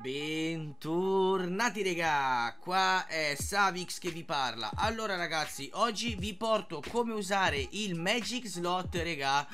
Bentornati regà, qua è Savix che vi parla. Allora ragazzi, oggi vi porto come usare il Magic Slot regà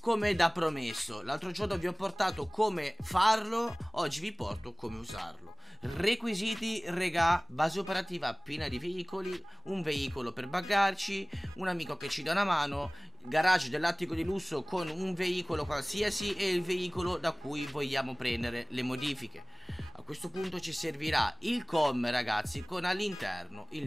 come da promesso. L'altro giorno vi ho portato come farlo, oggi vi porto come usarlo. Requisiti, regà, base operativa piena di veicoli, un veicolo per baggarci, un amico che ci dà una mano, garage dell'attico di lusso con un veicolo qualsiasi e il veicolo da cui vogliamo prendere le modifiche. Questo punto ci servirà il com ragazzi con all'interno il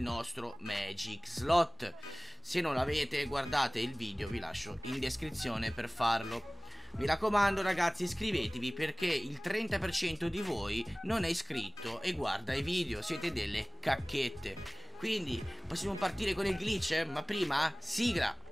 nostro magic slot. Se non l'avete guardate il video vi lascio in descrizione per farlo. Mi raccomando ragazzi iscrivetevi perché il 30% di voi non è iscritto e guarda i video, siete delle cacchette. Quindi possiamo partire con il glitch? Ma prima sigla!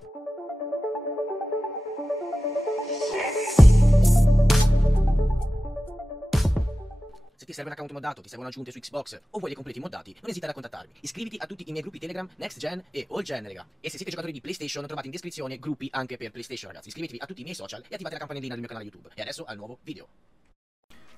Ti serve un account moddato, ti servono aggiunte su Xbox o vuoi dei completi moddati, non esitare a contattarmi. Iscriviti a tutti i miei gruppi Telegram, Next Gen e All Gen, raga. E se siete giocatori di PlayStation, trovate in descrizione gruppi anche per PlayStation, ragazzi. Iscrivetevi a tutti i miei social e attivate la campanellina del mio canale YouTube. E adesso al nuovo video.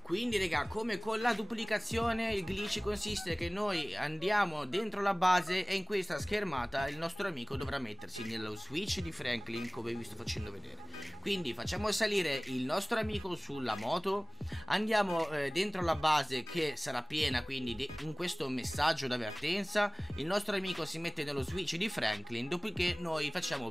Quindi raga come con la duplicazione il glitch consiste che noi andiamo dentro la base e in questa schermata il nostro amico dovrà mettersi nello switch di Franklin come vi sto facendo vedere. Quindi facciamo salire il nostro amico sulla moto. Andiamo eh, dentro la base che sarà piena quindi in questo messaggio d'avvertenza. Il nostro amico si mette nello switch di Franklin Dopodiché noi facciamo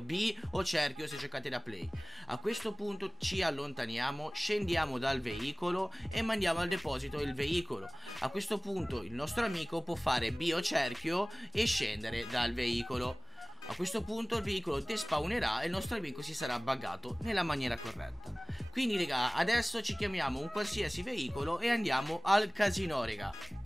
B o cerchio se cercate da play. A questo punto ci allontaniamo, scendiamo dal veicolo e mandiamo al deposito il veicolo. A questo punto il nostro amico può fare biocerchio e scendere dal veicolo. A questo punto il veicolo despawnerà e il nostro amico si sarà buggato nella maniera corretta. Quindi raga, adesso ci chiamiamo un qualsiasi veicolo e andiamo al casino raga.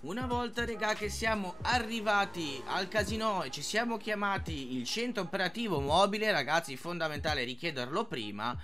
Una volta raga che siamo arrivati al casino e ci siamo chiamati il centro operativo mobile Ragazzi fondamentale richiederlo prima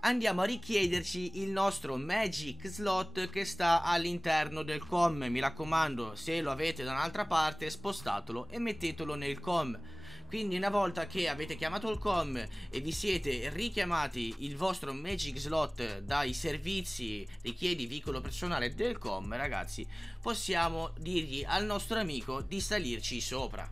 Andiamo a richiederci il nostro magic slot che sta all'interno del com. Mi raccomando se lo avete da un'altra parte spostatelo e mettetelo nel com quindi una volta che avete chiamato il com e vi siete richiamati il vostro magic slot dai servizi richiedi veicolo personale del com ragazzi possiamo dirgli al nostro amico di salirci sopra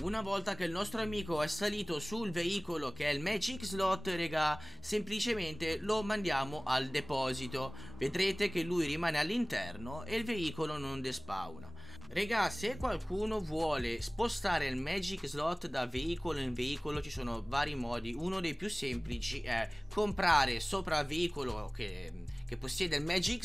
una volta che il nostro amico è salito sul veicolo che è il Magic Slot, raga, semplicemente lo mandiamo al deposito. Vedrete che lui rimane all'interno e il veicolo non despawna. Regà, se qualcuno vuole spostare il Magic Slot da veicolo in veicolo ci sono vari modi. Uno dei più semplici è comprare sopra il veicolo che, che possiede il Magic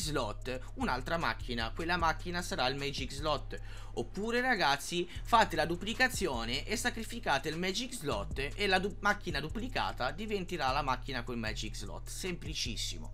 Slot un'altra macchina. Quella macchina sarà il Magic Slot. Oppure ragazzi fate la duplicazione e sacrificate il Magic Slot e la du macchina duplicata diventerà la macchina col Magic Slot. Semplicissimo.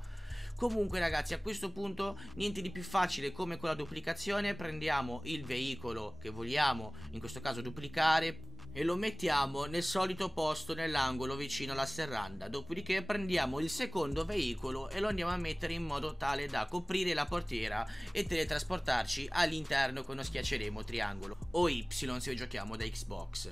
Comunque ragazzi a questo punto niente di più facile come con la duplicazione. Prendiamo il veicolo che vogliamo in questo caso duplicare e lo mettiamo nel solito posto nell'angolo vicino alla serranda. Dopodiché prendiamo il secondo veicolo e lo andiamo a mettere in modo tale da coprire la portiera e teletrasportarci all'interno quando schiacceremo triangolo o Y se giochiamo da Xbox.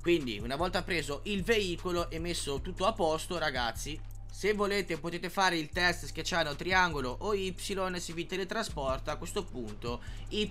Quindi una volta preso il veicolo e messo tutto a posto ragazzi se volete potete fare il test schiacciando triangolo o Y se vi teletrasporta a questo punto Y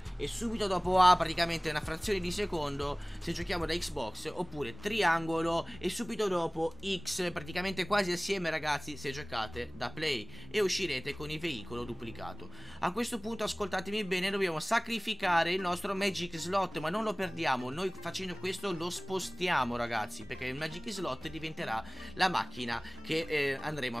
e subito dopo A praticamente una frazione di secondo se giochiamo da Xbox oppure triangolo e subito dopo X praticamente quasi assieme ragazzi se giocate da Play e uscirete con il veicolo duplicato. A questo punto ascoltatemi bene dobbiamo sacrificare il nostro Magic Slot ma non lo perdiamo, noi facendo questo lo spostiamo ragazzi perché il Magic Slot diventerà la macchina che eh, andremo a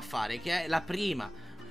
fare, che è la prima.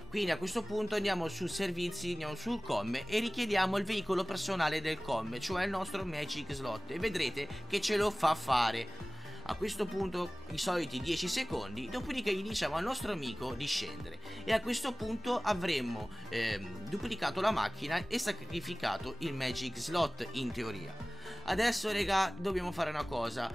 Quindi a questo punto andiamo su servizi, andiamo sul com e richiediamo il veicolo personale del com, cioè il nostro Magic Slot e vedrete che ce lo fa fare. A questo punto i soliti 10 secondi, dopodiché gli diciamo al nostro amico di scendere e a questo punto avremmo ehm, duplicato la macchina e sacrificato il Magic Slot in teoria. Adesso raga dobbiamo fare una cosa.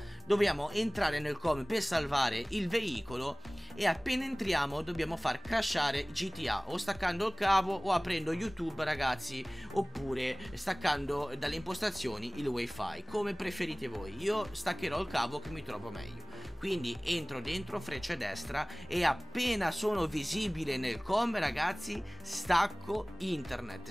Dobbiamo entrare nel com per salvare il veicolo e appena entriamo dobbiamo far crashare GTA o staccando il cavo o aprendo YouTube ragazzi oppure staccando dalle impostazioni il wifi come preferite voi. Io staccherò il cavo che mi trovo meglio. Quindi entro dentro freccia destra e appena sono visibile nel com ragazzi stacco internet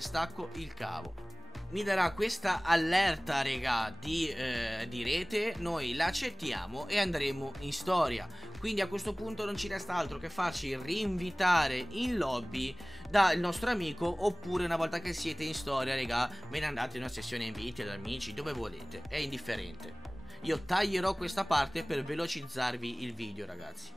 stacco il cavo mi darà questa allerta raga di, eh, di rete. Noi l'accettiamo e andremo in storia. Quindi a questo punto non ci resta altro che farci rinvitare in lobby dal nostro amico oppure una volta che siete in storia raga ve ne andate in una sessione inviti ad amici dove volete. È indifferente. Io taglierò questa parte per velocizzarvi il video ragazzi.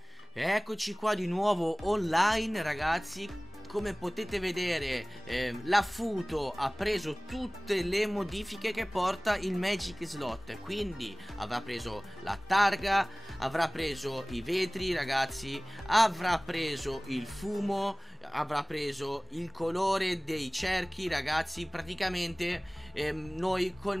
Eccoci qua di nuovo online ragazzi come potete vedere eh, la Futo ha preso tutte le modifiche che porta il Magic Slot. Quindi avrà preso la targa avrà preso i vetri ragazzi avrà preso il fumo avrà preso il colore dei cerchi ragazzi. Praticamente ehm, noi col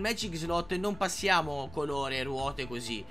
Magic Slot non passiamo colore ruote così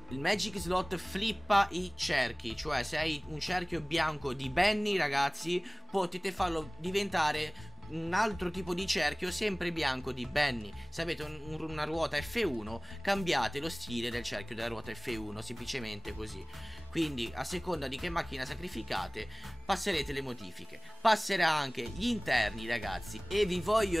il Magic Slot flippa i cerchi, cioè se hai un cerchio bianco di Benny ragazzi potete farlo diventare un altro tipo di cerchio sempre bianco di Benny. Se avete un, una ruota F1 cambiate lo stile del cerchio della ruota F1 semplicemente così. Quindi a seconda di che macchina sacrificate passerete le modifiche. Passerà anche gli interni ragazzi. E vi voglio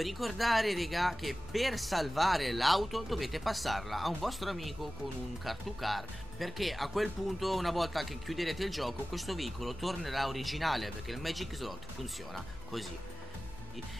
ricordare raga che per salvare l'auto dovete passarla a un vostro amico con un car to car perché a quel punto una volta che chiuderete il gioco questo veicolo tornerà originale perché il Magic Slot funziona così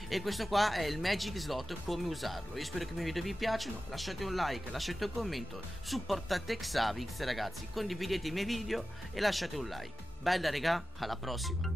e questo qua è il Magic Slot come usarlo. Io spero che i miei video vi piacciono. Lasciate un like lasciate un commento. Supportate Xavix ragazzi. Condividete i miei video e lasciate un like. Bella regà alla prossima